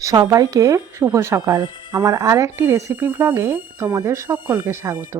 সবাইকে শুভ সকাল। আমার আর একটি রেসিপি ব্লগে তোমাদের সকলকে স্বাগত।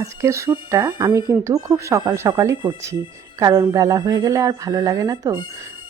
আজকের শ্যুটটা আমি কিন্তু খুব সকাল সকালই করছি, কারণ বেলা হয়ে গেলে আর ভালো লাগে না তো।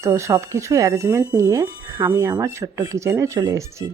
তো সব কিছু অ্যারেঞ্জমেন্ট নিয়ে আমি আমার ছোট্ট কিচেনে চলে এসেছি।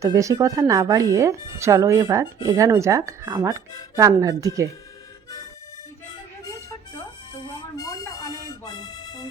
তো বেশি কথা না বাড়িয়ে চলো এবার এগানো যাক আমার রান্নার দিকে।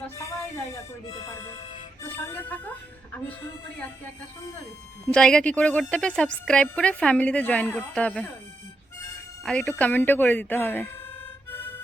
তোমরা সবাই জায়গা করে দিতে পারবে। তো সঙ্গে থাকো আমি শুরু করি আজকে একটা সুন্দর জায়গা কি করে করতে হবে? সাবস্ক্রাইব করে ফ্যামিলিতে জয়েন করতে হবে। আর একটু কমেন্টও করে দিতে হবে।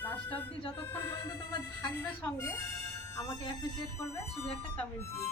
লাস্ট অবধি যতক্ষণ পর্যন্ত তোমরা থাকবে সঙ্গে আমাকে অ্যাপ্রিসিয়েট করবে শুধু একটা কমেন্ট দিয়ে।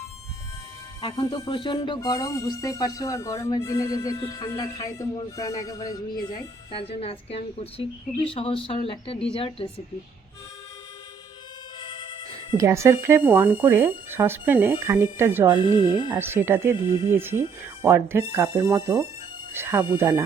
এখন তো প্রচণ্ড গরম বুঝতেই পারছ আর গরমের দিনে যদি একটু ঠান্ডা খাই তো মন প্রাণ একেবারে জুড়িয়ে যায়। তার জন্য আজকে আমি করছি খুবই সহজ সরল একটা ডিজার্ট রেসিপি গ্যাসের ফ্লেম অন করে সসপ্যানে খানিকটা জল নিয়ে আর সেটাতে দিয়ে দিয়েছি অর্ধেক কাপের মতো সাবুদানা।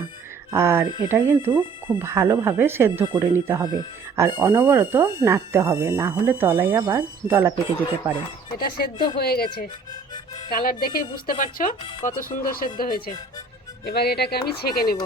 আর এটা কিন্তু খুব ভালোভাবে সেদ্ধ করে নিতে হবে। আর অনবরত নাড়তে হবে, না হলে তলায় আবার দলা পেকে যেতে পারে। এটা সেদ্ধ হয়ে গেছে। কালার দেখে বুঝতে পারছ কত সুন্দর সেদ্ধ হয়েছে। এবার এটাকে আমি ছেঁকে নেব।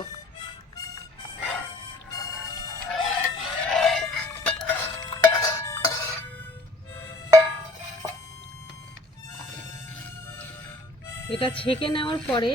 এটা ছেঁকে নেওয়ার পরে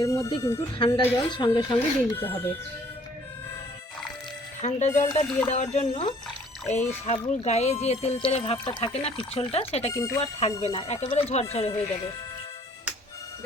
এর মধ্যে কিন্তু ঠান্ডা জল সঙ্গে সঙ্গে দিয়ে দিতে হবে। ঠান্ডা জলটা দিয়ে দেওয়ার জন্য এই সাবুর গায়ে যে তেল তেলে ভাবটা থাকে না পিছলটা সেটা কিন্তু আর থাকবে না। একেবারে ঝরঝরে হয়ে যাবে।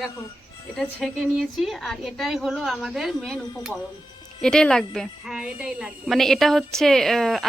দেখো এটা ছেঁকে নিয়েছি আর এটাই হলো আমাদের মেন উপকরণ। এটাই লাগবে? হ্যাঁ এটাই লাগবে। মানে এটা হচ্ছে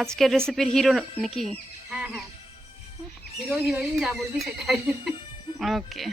আজকের রেসিপির হিরো নাকি? হ্যাঁ হ্যাঁ। হিরো হিরোইন যা বলবি সেটাই। ওকে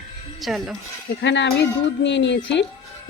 চলো। এখানে আমি দুধ নিয়ে নিয়েছি।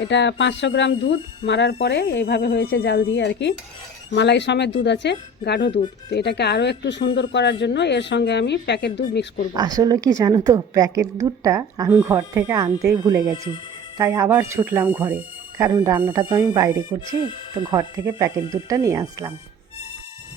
এটা পাঁচশো গ্রাম দুধ। মারার পরে এইভাবে হয়েছে জাল দিয়ে আর কি। মালাই সমেত দুধ আছে গাঢ় দুধ। তো এটাকে আরও একটু সুন্দর করার জন্য এর সঙ্গে আমি প্যাকেট দুধ মিক্স করব। আসলে কি জানো তো প্যাকেট দুধটা আমি ঘর থেকে আনতেই ভুলে গেছি। তাই আবার ছুটলাম ঘরে। কারণ রান্নাটা তো আমি বাইরে করছি তো ঘর থেকে প্যাকেট দুধটা নিয়ে আসলাম।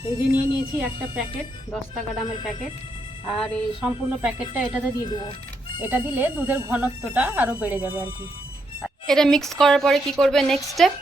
এই যে নিয়ে নিয়েছি একটা প্যাকেট দশ টাকা দামের প্যাকেট। আর এই সম্পূর্ণ প্যাকেটটা এটাতে দিয়ে দেবো। এটা দিলে দুধের ঘনত্বটা আরও বেড়ে যাবে আর কি। এটা মিক্স করার পরে কি করবে নেক্সট স্টেপ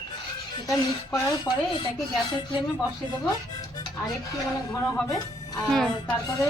এটা মিক্স করার পরে এটাকে গ্যাসের ফ্লেমে বসিয়ে দেবো। আর একটু মানে ঘন হবে। আর তারপরে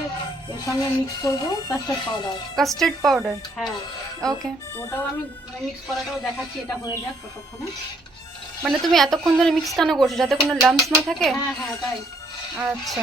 এর সঙ্গে মিক্স করব কাস্টার্ড পাউডার কাস্টার্ড পাউডার হ্যাঁ। ওকে ওটাও আমি মিক্স করাটাও দেখাচ্ছি এটা হয়ে যাক ততক্ষণে। মানে তুমি এতক্ষণ ধরে মিক্স কেন করছ? যাতে কোনো লাম্পস না থাকে? হ্যাঁ হ্যাঁ তাই। আচ্ছা।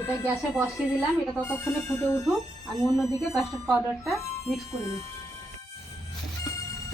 এটা গ্যাসে বসিয়ে দিলাম, এটা ততক্ষণে ফুটে উঠুক, আমি অন্যদিকে কাস্টার্ড পাউডারটা মিক্স করে নিই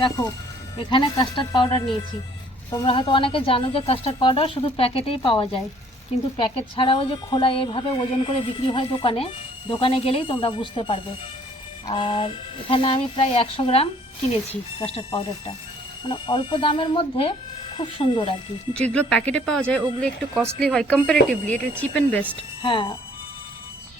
দেখো, এখানে কাস্টার্ড পাউডার নিয়েছি। তোমরা হয়তো অনেকে জানো যে কাস্টার্ড পাউডার শুধু প্যাকেটেই পাওয়া যায়, কিন্তু প্যাকেট ছাড়াও যে খোলা এভাবে ওজন করে বিক্রি হয় দোকানে দোকানে গেলেই তোমরা বুঝতে পারবে। আর এখানে আমি প্রায় একশো গ্রাম কিনেছি কাস্টার্ড পাউডারটা মানে অল্প দামের মধ্যে খুব সুন্দর আর কি। যেগুলো প্যাকেটে পাওয়া যায় ওগুলো একটু কস্টলি হয় কম্পারেটিভলি এটা চিপ অ্যান্ড বেস্ট হ্যাঁ।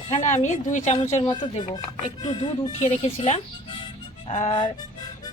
এখানে আমি দুই চামচের মতো দেব। একটু দুধ উঠিয়ে রেখেছিলাম আর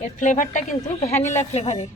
এর ফ্লেভারটা কিন্তু ভ্যানিলা ফ্লেভারের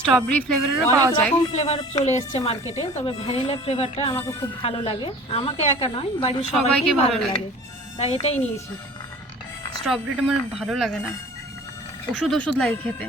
স্ট্রবেরি ফ্লেভারেরও পাওয়া যায়। রকম ফ্লেভার চলে এসছে মার্কেটে তবে ভ্যানিলা ফ্লেভারটা আমাকে খুব ভালো লাগে। আমাকে একা নয় বাড়ির সবাইকে ভালো লাগে। তাই এটাই নিয়েছি। স্ট্রবেরিটা আমার ভালো লাগে না। ওষুধ ওষুধ লাগে খেতে।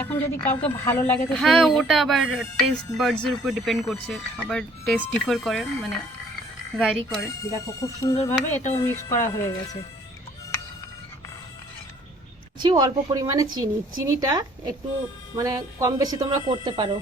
এখন যদি কাউকে ভালো লাগে তো হ্যাঁ। ওটা আবার টেস্ট বার্ডসের উপর ডিপেন্ড করছে। আবার টেস্ট ডিফার করে মানে ভ্যারি করে। দেখো খুব সুন্দরভাবে এটাও মিক্স করা হয়ে গেছে। অল্প পরিমাণে চিনি। চিনিটা একটু মানে কম বেশি তোমরা করতে পারো।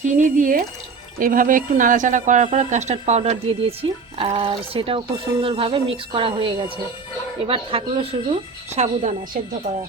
চিনি দিয়ে এভাবে একটু নাড়াচাড়া করার পর কাস্টার্ড পাউডার দিয়ে দিয়েছি আর সেটাও খুব সুন্দরভাবে মিক্স করা হয়ে গেছে। এবার থাকল শুধু সাবুদানা সেদ্ধ করা।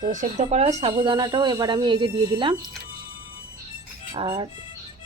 তো সেদ্ধ করা সাবুদানাটাও এবার আমি এই যে দিয়ে দিলাম। আর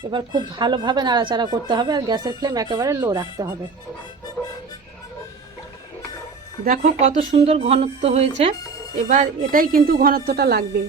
এবার খুব ভালোভাবে নাড়াচাড়া করতে হবে আর গ্যাসের ফ্লেম একেবারে লো রাখতে হবে। দেখো কত সুন্দর ঘনত্ব হয়েছে। এবার এটাই কিন্তু ঘনত্বটা লাগবে।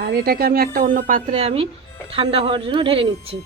আর এটাকে আমি একটা অন্য পাত্রে আমি ঠান্ডা হওয়ার জন্য ঢেলে নিচ্ছি।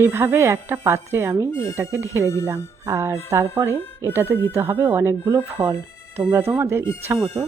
এইভাবে একটা পাত্রে আমি এটাকে ঢেলে দিলাম। আর তারপরে এটাতে দিতে হবে অনেকগুলো ফল। তোমরা তোমাদের ইচ্ছা মতো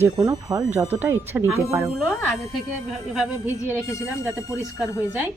যে কোনো ফল যতটা ইচ্ছা দিতে পারো। আগে থেকে এভাবে ভিজিয়ে রেখেছিলাম যাতে পরিষ্কার হয়ে যায়।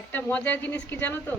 একটা মজার জিনিস কি জানো তো?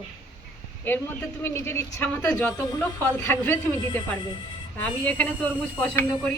এর মধ্যে তুমি নিজের ইচ্ছা মতো যতগুলো ফল থাকবে তুমি দিতে পারবে। আমি এখানে তরমুজ পছন্দ করি।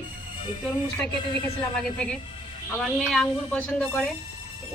এই তরমুজটা কেটে রেখেছিলাম আগে থেকে। আমার মেয়ে আঙ্গুর পছন্দ করে,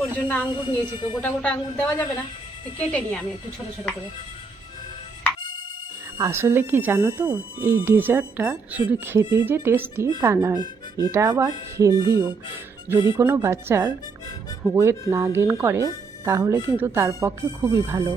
ওর জন্য আঙ্গুর নিয়েছি। তো গোটা গোটা আঙ্গুর দেওয়া যাবে না। তো কেটে নিই আমি একটু ছোট ছোট করে। আসলে কি জানো তো, এই ডেজার্টটা শুধু খেতেই যে টেস্টি তা নয়, এটা আবার হেলদিও। যদি কোনো বাচ্চার ওয়েট না গেন করে, তাহলে কিন্তু তার পক্ষে খুবই ভালো।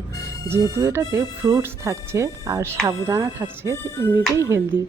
যেহেতু এটাতে ফ্রুটস থাকছে আর সাবুদানা থাকছে, এমনিতেই হেলদি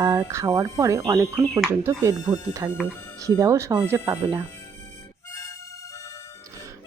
আর খাওয়ার পরে অনেকক্ষণ পর্যন্ত পেট ভর্তি থাকবে, খিদাও সহজে পাবে না।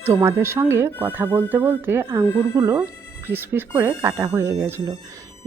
তোমাদের সঙ্গে কথা বলতে বলতে আঙ্গুরগুলো পিস পিস করে কাটা হয়ে গেছিল।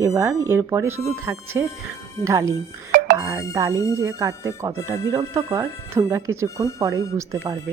এবার এরপরে শুধু থাকছে ডালিম। আর ডালিম যে কাটতে কতটা বিরক্তকর তোমরা কিছুক্ষণ পরেই বুঝতে পারবে।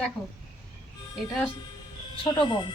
দেখো এটা ছোট বম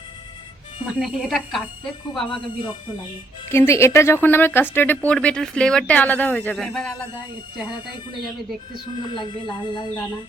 মানে এটা কাটতে খুব আমাকে বিরক্ত লাগে। কিন্তু এটা যখন আমরা কাস্টার্ডে পড়বে এটার ফ্লেভারটা আলাদা হয়ে যাবে। এবার আলাদা এর চেহারাটাই খুলে যাবে দেখতে সুন্দর লাগবে লাল লাল দানা।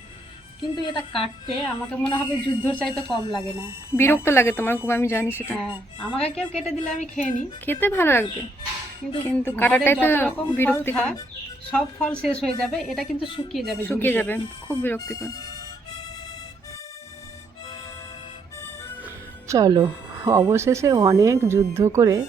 কিন্তু এটা কাটতে আমাকে মনে হবে যুদ্ধর চাইতে কম লাগে না। বিরক্ত লাগে তোমার খুব আমি জানি সেটা। হ্যাঁ আমাকে কেউ কেটে দিলে আমি খেয়ে নিই। খেতে ভালো লাগবে। কিন্তু কিন্তু কাটাটাই তো। থাক, সব ফল শেষ হয়ে যাবে এটা কিন্তু শুকিয়ে যাবে শুকিয়ে যাবে খুব বিরক্তিকর। চলো অবশেষে অনেক যুদ্ধ করে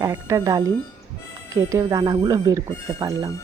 একটা ডালিম কেটে দানাগুলো বের করতে পারলাম।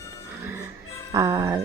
আর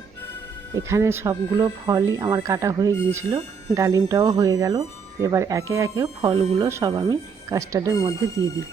এখানে সবগুলো ফলই আমার কাটা হয়ে গিয়েছিল ডালিমটাও হয়ে গেল। এবার একে একে ফলগুলো সব আমি কাস্টার্ডের মধ্যে দিয়ে দিই।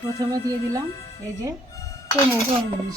প্রথমে দিয়ে দিলাম এই যে তরমুজ তরমুজ।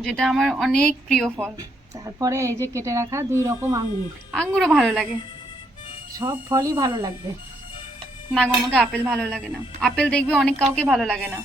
যেটা আমার অনেক প্রিয় ফল। তারপরে এই যে কেটে রাখা দুই রকম আঙ্গুর। আঙ্গুরও ভালো লাগে। সব ফলই ভালো লাগবে। না গো আমাকে আপেল ভালো লাগে না। আপেল দেখবে অনেক কাউকে ভালো লাগে না।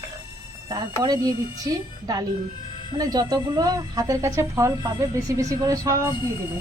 তারপরে দিয়ে দিচ্ছি ডালিম। মানে যতগুলো হাতের কাছে ফল পাবে বেশি বেশি করে সব দিয়ে দেবে।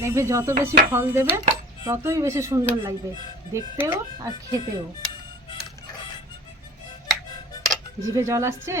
দেখবে যত বেশি ফল দেবে ততই বেশি সুন্দর লাগবে দেখতেও আর খেতেও। জিভে জল আসছে?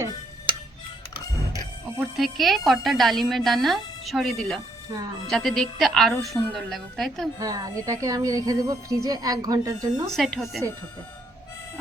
ওপর থেকে কটা ডালিমের দানা সরিয়ে দিলাম হ্যাঁ। যাতে দেখতে আরও সুন্দর লাগুক তাই তো? হ্যাঁ এটাকে আমি রেখে দেবো ফ্রিজে এক ঘণ্টার জন্য সেট হতে। সেট হতে।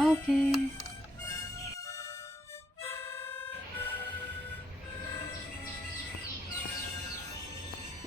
ওকে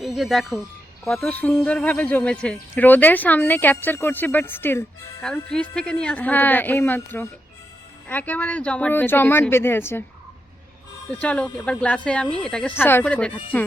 এই যে দেখো কত সুন্দরভাবে জমেছে। রোদের সামনে ক্যাপচার করছি বাট স্টিল কারণ ফ্রিজ থেকে নিয়ে আসলাম তো হ্যাঁ এই মাত্র একেবারে জমাট জমাট বেঁধে আছে। তো চলো এবার গ্লাসে আমি এটাকে সার্ভ করে করে দেখাচ্ছি।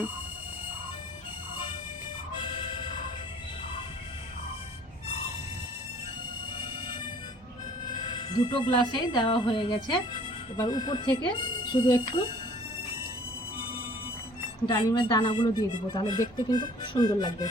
দুটো গ্লাসে দেওয়া হয়ে গেছে। এবার উপর থেকে শুধু একটু ডালিমের দানাগুলো দিয়ে দেবো, তাহলে দেখতে কিন্তু খুব সুন্দর লাগবে।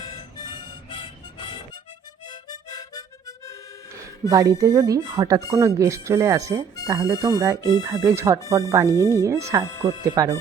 বাড়িতে যদি হঠাৎ কোনো গেস্ট চলে আসে, তাহলে তোমরা এইভাবে ঝটপট বানিয়ে নিয়ে সার্ভ করতে পারো।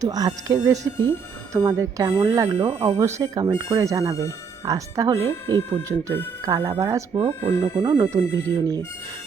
তো আজকের রেসিপি তোমাদের কেমন লাগল অবশ্যই কমেন্ট করে জানাবে। আজ তাহলে এই পর্যন্তই। কাল আবার আসব অন্য কোনো নতুন ভিডিও নিয়ে।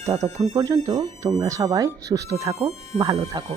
ততক্ষণ পর্যন্ত তোমরা সবাই সুস্থ থাকো, ভালো থাকো।